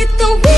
did the